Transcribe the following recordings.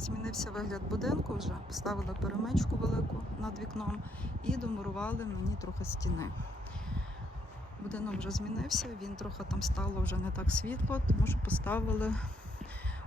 Змінився вигляд будинку вже, поставили перемичку велику над вікном і домурували мені трохи стіни. Будинок вже змінився, він трохи там стало вже не так світло, тому що поставили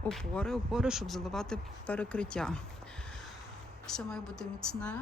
опори, опори, щоб заливати перекриття. Все має бути міцне,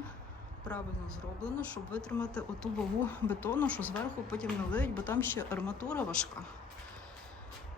правильно зроблено, щоб витримати оту вагу бетону, що зверху потім не лиють, бо там ще арматура важка.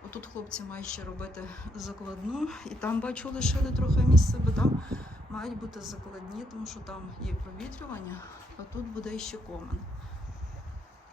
Отут хлопці мають ще робити закладну, і там бачу лишили трохи місця, бо там мають бути закладні, тому що там є провітрювання, а тут буде ще комен.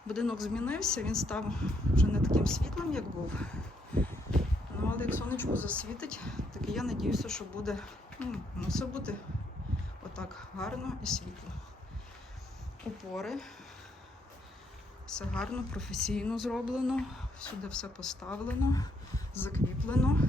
Будинок змінився, він став вже не таким світлим, як був. Ну, але як сонечко засвітить, так я надіюся, що буде, ну, мусить бути отак гарно і світло. Опори. Все гарно, професійно зроблено, всюди все поставлено, закріплено.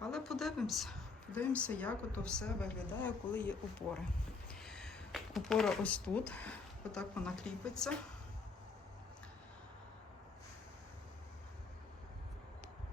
Але подивимося, подивимося, як ото все виглядає, коли є опори. Опора ось тут, отак вона кріпиться.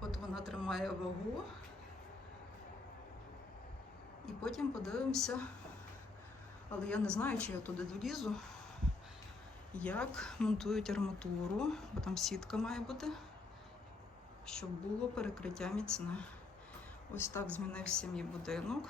От вона тримає вагу. І потім подивимося, але я не знаю, чи я туди долізу як монтують арматуру, бо там сітка має бути, щоб було перекриття міцне. Ось так змінився мій будинок.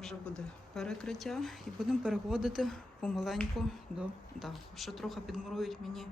Вже буде перекриття і будемо переходити помаленьку до даху. Ще трохи підмурують мені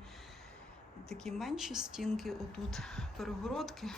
такі менші стінки, отут перегородки,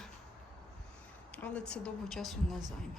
але це довго часу не займе.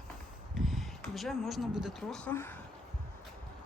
І вже можна буде трохи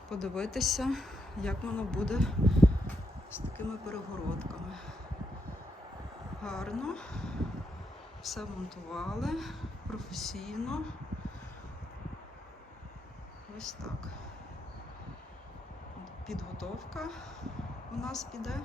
подивитися, як воно буде з такими перегородками. Гарно, все монтували професійно. Ось так. Підготовка у нас піде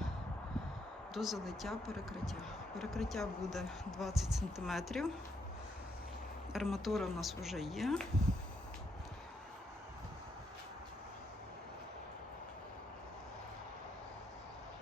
до залиття перекриття. Перекриття буде 20 см. Арматура у нас вже є.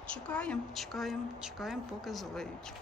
Чекаємо, чекаємо, чекаємо, поки залиють.